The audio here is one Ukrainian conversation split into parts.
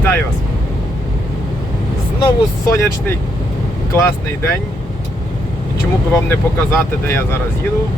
Вітаю вас! Знову сонячний класний день. Чому б вам не показати, де я зараз їду?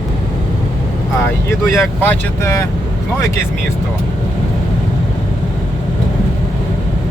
А їду, як бачите, знову якесь місто.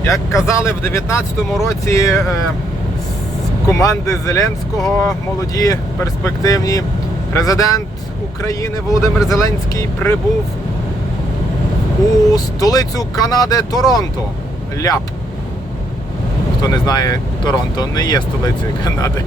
Як казали в 19-му році е, з команди Зеленського, молоді, перспективні, президент України Володимир Зеленський прибув у столицю Канади Торонто. Ляп. Хто не знає, Торонто не є столицею Канади.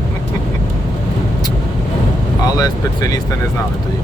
Але спеціалісти не знали тоді.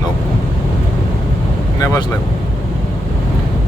Ну, неважливо.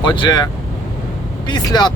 Отже, після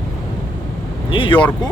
Нью-Йорку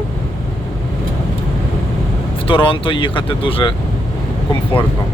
в Торонто їхати дуже комфортно.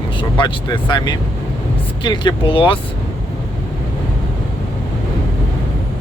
Тому що бачите самі, скільки полос.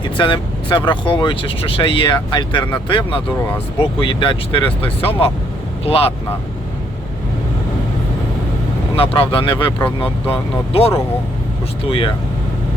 І це не це враховуючи, що ще є альтернативна дорога, з боку йде 407 платна. Вона, правда, не виправдано но дорого коштує.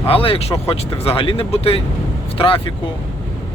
Але якщо хочете взагалі не бути в трафіку,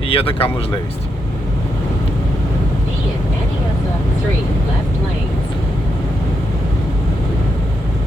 є така можливість.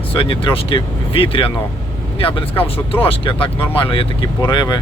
Сьогодні трошки вітряно. Я би не сказав, що трошки, а так нормально є такі пориви.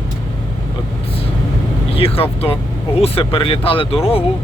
Їхав, то гуси перелітали дорогу,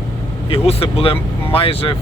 і гуси були майже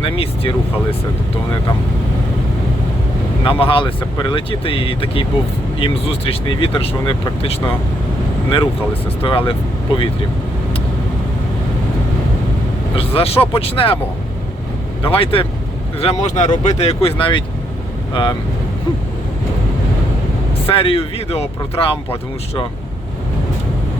на місці рухалися. Тобто вони там намагалися перелетіти, і такий був їм зустрічний вітер, що вони практично не рухалися, стояли в повітрі. За що почнемо? Давайте вже можна робити якусь навіть ем, серію відео про Трампа, тому що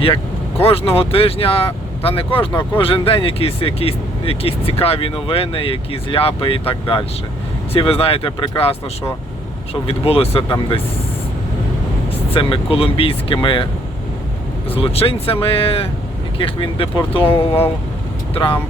як кожного тижня, та не кожного, кожен день якісь, якісь, якісь цікаві новини, якісь ляпи і так далі. Всі ви знаєте прекрасно, що, що відбулося там десь з цими колумбійськими злочинцями, яких він депортовував Трамп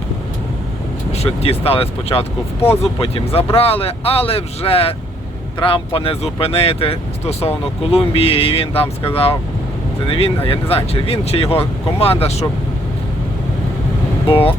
що ті стали спочатку в позу, потім забрали, але вже Трампа не зупинити стосовно Колумбії, і він там сказав, це не він, а я не знаю, чи він, чи його команда, що бо,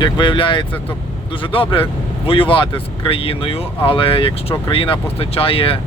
як виявляється, то дуже добре воювати з країною, але якщо країна постачає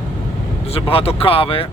дуже багато кави,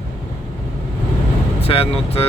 це ну це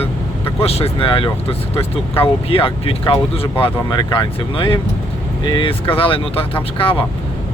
також щось не альо. Хтось хтось ту каву п'є, а п'ють каву дуже багато американців. Ну і, і сказали, ну та, там ж кава.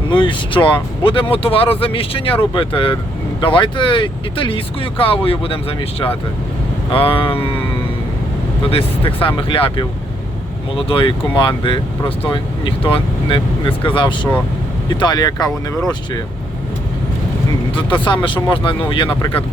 Ну і що? Будемо товарозаміщення робити. Давайте італійською кавою будемо заміщати. Ем, то десь з тих самих ляпів молодої команди. Просто ніхто не, не сказав, що Італія каву не вирощує. Те, саме, що можна, ну, є, наприклад,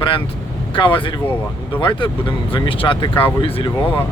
бренд, кава зі Львова. Ну, давайте будемо заміщати кавою зі Львова.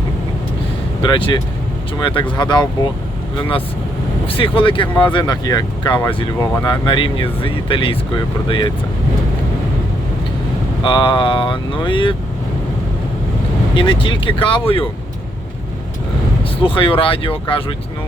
До речі, чому я так згадав, бо в нас у всіх великих магазинах є кава зі Львова на, на рівні з італійською продається. А, ну і, і не тільки кавою. Слухаю радіо, кажуть, ну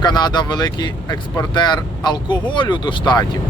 Канада великий експортер алкоголю до штатів.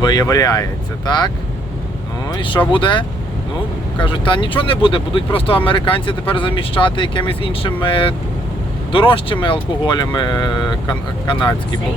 Виявляється, так? Ну і що буде? Ну, кажуть, та нічого не буде, будуть просто американці тепер заміщати якимись іншими дорожчими алкоголями е, кан- канадські. Бо,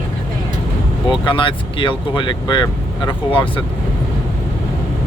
бо канадський алкоголь якби рахувався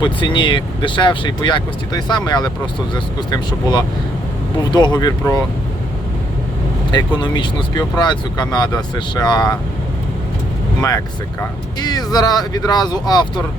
по ціні дешевший, по якості той самий, але просто в зв'язку з тим, що була, був договір про економічну співпрацю Канада, США, Мексика. І відразу автор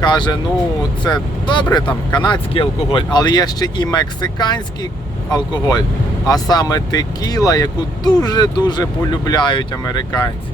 каже: ну, це добре, там канадський алкоголь, але є ще і мексиканський алкоголь, а саме текіла, яку дуже-дуже полюбляють американці.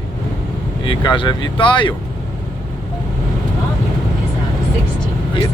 І каже: вітаю! 16%.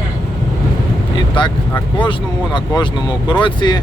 І так на кожному, на кожному кроці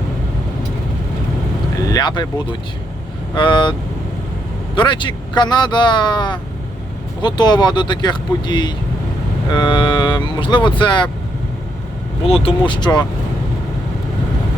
ляпи будуть. Е, до речі, Канада готова до таких подій. Е, можливо, це було тому, що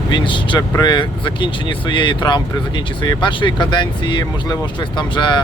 він ще при закінченні своєї Трамп, при закінченні своєї першої каденції, можливо, щось там вже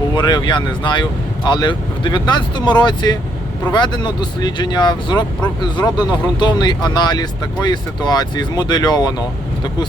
говорив, я не знаю. Але в 2019 році проведено дослідження, зро- зроблено ґрунтовний аналіз такої ситуації, змодельовано таку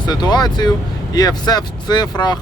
ситуацію. Є все в цифрах,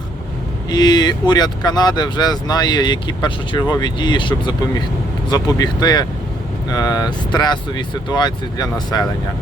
і уряд Канади вже знає, які першочергові дії, щоб запобігти е, стресовій ситуації для населення.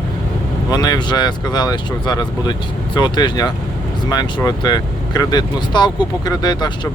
Вони вже сказали, що зараз будуть цього тижня зменшувати кредитну ставку по кредитах, щоб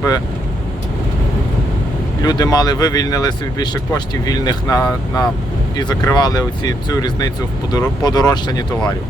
люди мали вивільнили собі більше коштів вільних на, на і закривали оці, цю різницю в подоро- подорожчанні товарів.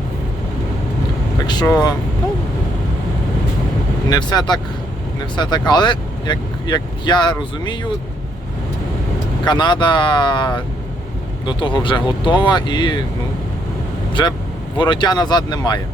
Так що, ну, не все так, не все так. Але як, як я розумію, Канада до того вже готова і ну, вже вороття назад немає.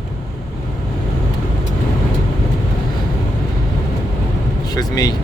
Щось мій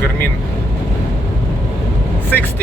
Гармін 60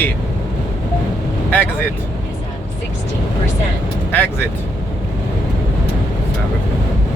Exit Is at 60%. Exit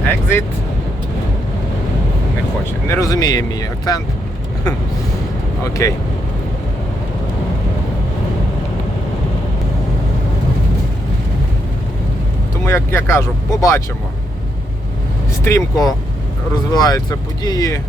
Exit Не хоче. Не розуміє мій акцент. Окей. Тому, як я кажу, побачимо. Стрімко розвиваються події.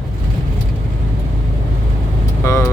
Е,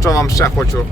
Що вам ще хочу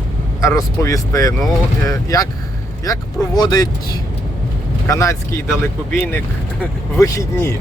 розповісти? Ну, е, як, як проводить канадський далекобійник вихідні?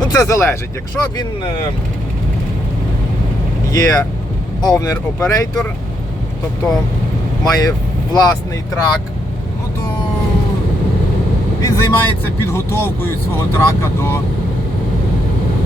Ну, це залежить. Якщо він е, є owner-operator, тобто має власний трак, ну то він займається підготовкою свого трака до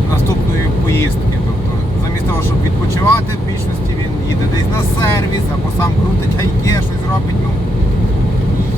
наступної поїздки. Тобто, замість того, щоб відпочивати, в більшості він їде десь на сервіс або сам крутить гайки, щось робить. Ну,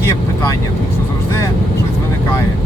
є питання, тому що завжди щось виникає.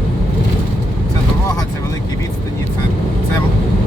Це дорога, це великі відстані, це, це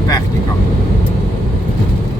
техніка.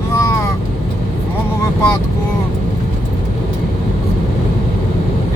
Ну а в моєму випадку,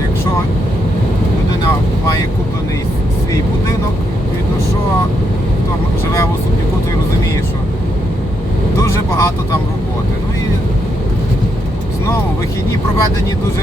якщо людина має куплений свій будинок, відповідно, що хто живе в особняку, той розуміє, що дуже багато там роботи. Ну і знову вихідні проведені дуже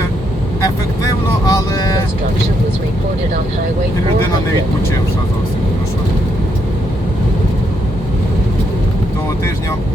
ефективно, але Construction was reported on Highway людина не 400. відпочивша зовсім. Тому що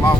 мав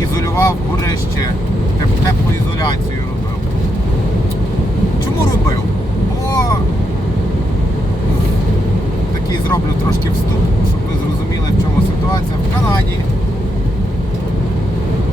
ізолював горище, теп- теплоізоляцію робив. Чому робив? Бо такий зроблю трошки вступ, щоб ви зрозуміли, в чому ситуація. В Канаді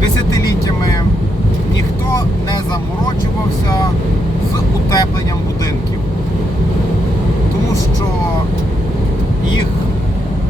десятиліттями ніхто не заморочувався з утепленням будинків. Тому що їх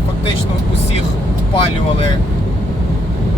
фактично усіх опалювали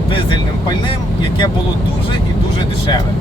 дизельним пальним, яке було дуже і дуже дешеве.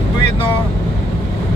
Відповідно,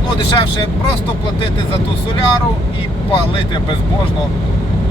ну, дешевше просто платити за ту соляру і палити безбожно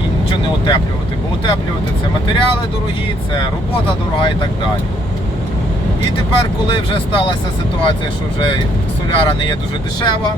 і нічого не утеплювати. Бо утеплювати це матеріали дорогі, це робота дорога і так далі. І тепер, коли вже сталася ситуація, що вже соляра не є дуже дешева,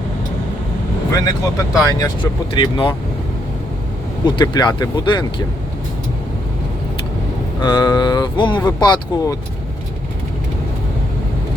виникло питання, що потрібно утепляти будинки. Е, в моєму випадку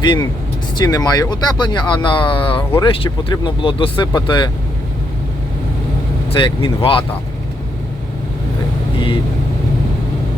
він стіни має утеплення, а на горищі потрібно було досипати це як мінвата. І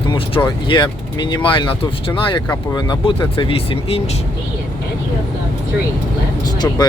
тому що є мінімальна товщина, яка повинна бути, це 8 інч, щоб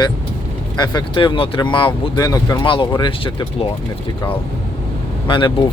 ефективно тримав будинок, тримало горище тепло, не втікало. У мене був,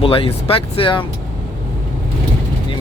була інспекція,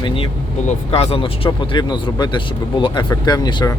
мені було вказано, що потрібно зробити, щоб було ефективніше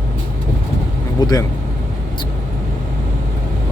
в будинку.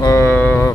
Е,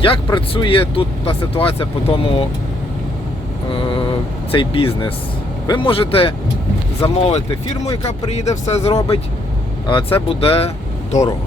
як працює тут та ситуація по тому е, цей бізнес? Ви можете замовити фірму, яка приїде, все зробить, але це буде дорого.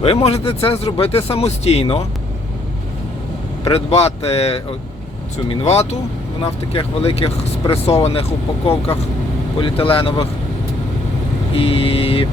Ви можете це зробити самостійно, придбати цю мінвату, вона в таких великих спресованих упаковках поліетиленових. І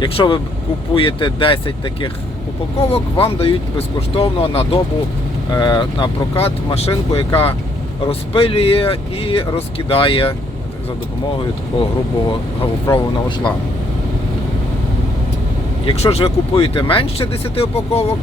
якщо ви купуєте 10 таких упаковок, вам дають безкоштовно на добу е, на прокат машинку, яка розпилює і розкидає за допомогою такого грубого галофрованого шлангу. Якщо ж ви купуєте менше 10 упаковок,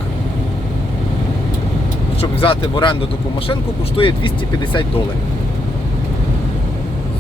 щоб взяти в оренду таку машинку, коштує 250 доларів.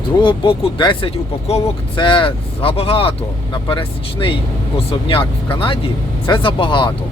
З другого боку, 10 упаковок це забагато. На пересічний особняк в Канаді це забагато.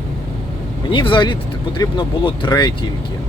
Мені взагалі потрібно було 3 тільки.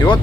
І от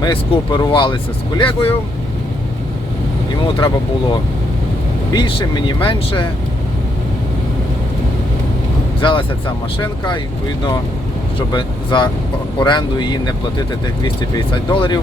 ми скооперувалися з колегою. Йому треба було більше, мені менше. Взялася ця машинка, і відповідно, щоб за оренду її не платити тих 250 доларів.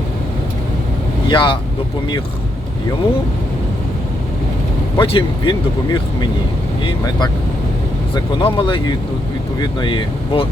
Я допоміг йому, потім він допоміг мені. І ми так зекономили і відповідно її. Бо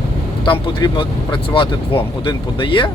там потрібно працювати двом. Один подає,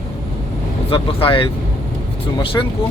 запихає в цю машинку,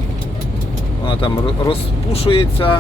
вона там розпушується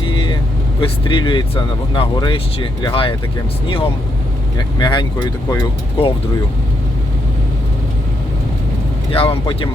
і вистрілюється на, горищі, лягає таким снігом, м'ягенькою такою ковдрою. Я вам потім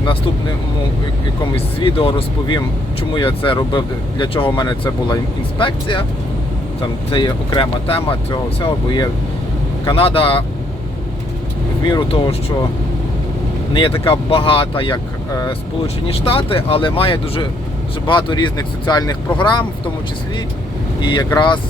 в наступному якомусь з відео розповім, чому я це робив, для чого в мене це була інспекція. Там це є окрема тема цього всього, бо є Канада в міру того, що не є така багата, як е, Сполучені Штати, але має дуже, дуже багато різних соціальних програм, в тому числі і якраз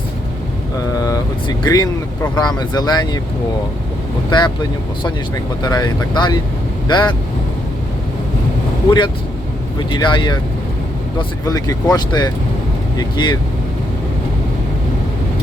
оці green програми, зелені по утепленню, по сонячних батареях і так далі, де уряд виділяє досить великі кошти, які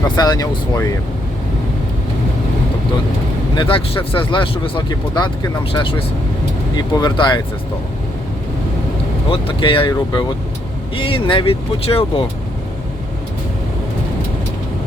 населення усвоює. Тобто не так ще все зле, що високі податки, нам ще щось і повертається з того. От таке я і робив. От. І не відпочив, бо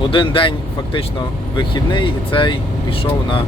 один день фактично вихідний і цей пішов на.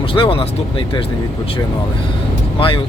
Можливо, наступний тиждень відпочину, але маю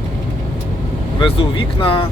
везу вікна,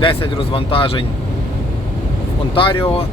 10 розвантажень в Онтаріо.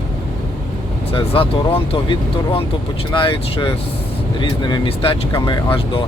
Це за Торонто. Від Торонто починаючи з різними містечками аж до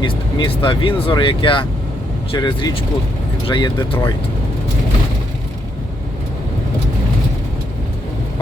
міст, міста Вінзор, яке через річку вже є Детройт.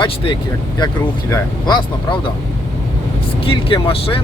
Бачите, як, як, як рух йде? Класно, правда? Скільки машин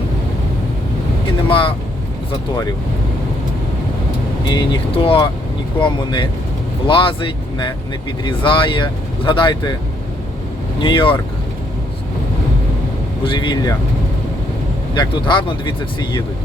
і нема заторів. І ніхто нікому не влазить, не, не підрізає. Згадайте Нью-Йорк. Божевілля. Як тут гарно, дивіться, всі їдуть.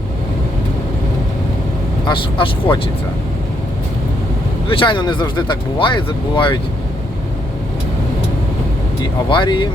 Аж, аж хочеться. Звичайно, не завжди так буває, бувають аварії,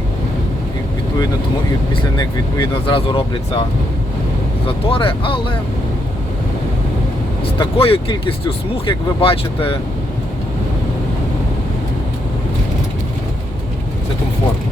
і відповідно тому і після них відповідно зразу робляться затори, але з такою кількістю смуг, як ви бачите, це комфортно.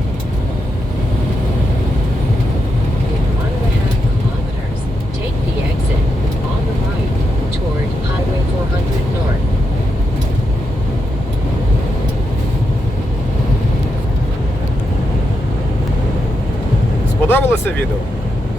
Сподобалося відео?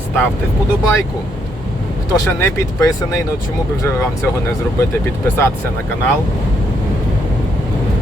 Ставте вподобайку. Хто ще не підписаний, ну чому би вже вам цього не зробити? Підписатися на канал,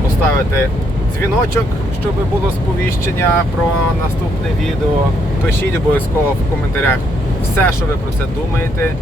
поставити дзвіночок, щоб було сповіщення про наступне відео. Пишіть обов'язково в коментарях все, що ви про це думаєте.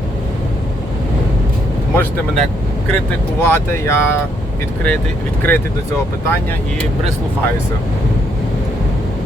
Можете мене критикувати, я відкритий, відкритий до цього питання і прислухаюся.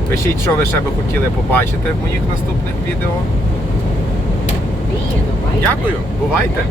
Пишіть, що ви ще би хотіли побачити в моїх наступних відео. Дякую, бувайте!